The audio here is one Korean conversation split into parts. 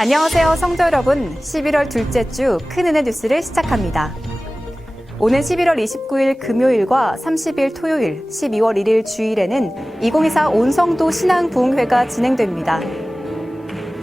안녕하세요, 성도 여러분. 11월 둘째 주 큰은혜 뉴스를 시작합니다. 오는 11월 29일 금요일과 30일 토요일, 12월 1일 주일에는 2024 온성도 신앙부흥회가 진행됩니다.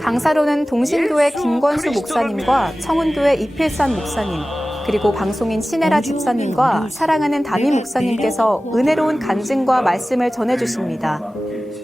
강사로는 동신교회 김권수 목사님과 청운교회 이필산 목사님, 그리고 방송인 신혜라 집사님과 사랑하는 담임 목사님께서 은혜로운 간증과 말씀을 전해주십니다.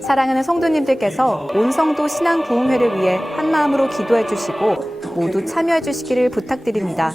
사랑하는 성도님들께서 온성도 신앙 부흥회를 위해 한마음으로 기도해 주시고 모두 참여해 주시기를 부탁드립니다.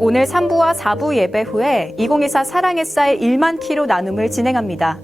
오늘 3부와 4부 예배 후에 2024 사랑의 쌀 1만 키로 나눔을 진행합니다.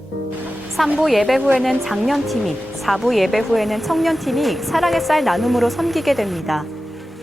3부 예배 후에는 장년팀이, 4부 예배 후에는 청년팀이 사랑의 쌀 나눔으로 섬기게 됩니다.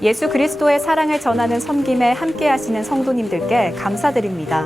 예수 그리스도의 사랑을 전하는 섬김에 함께 하시는 성도님들께 감사드립니다.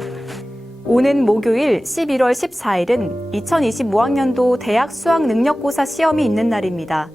오는 목요일 11월 14일은 2025학년도 대학 수학 능력고사 시험이 있는 날입니다.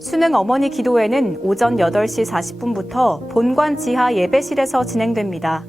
수능 어머니 기도회는 오전 8시 40분부터 본관 지하 예배실에서 진행됩니다.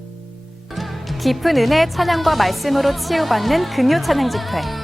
깊은 은혜의 찬양과 말씀으로 치유받는 금요 찬양 집회.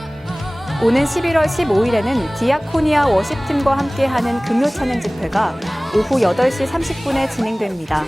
오는 11월 15일에는 디아코니아 워십팀과 함께하는 금요 찬양 집회가 오후 8시 30분에 진행됩니다.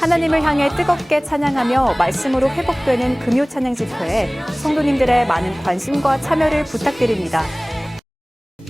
하나님을 향해 뜨겁게 찬양하며 말씀으로 회복되는 금요 찬양 집회에 성도님들의 많은 관심과 참여를 부탁드립니다.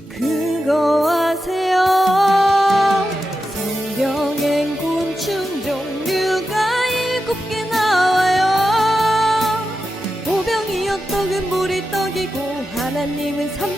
그거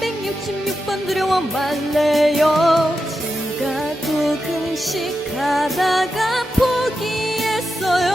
366번 두려워만 내요. 지금가도 금식하다가 포기했어요.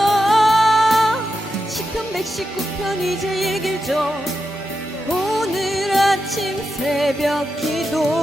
시편 119편 이제 얘길 좀 오늘 아침 새벽 기도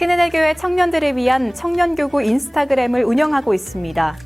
큰은혜교회 청년들을 위한 청년교구 인스타그램을 운영하고 있습니다.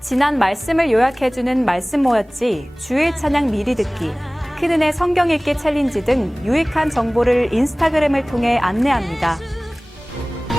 지난 말씀을 요약해주는 말씀 모였지, 주일 찬양 미리 듣기, 큰은혜 성경 읽기 챌린지 등 유익한 정보를 인스타그램을 통해 안내합니다.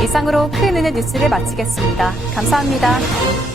이상으로 큰은혜 뉴스를 마치겠습니다. 감사합니다.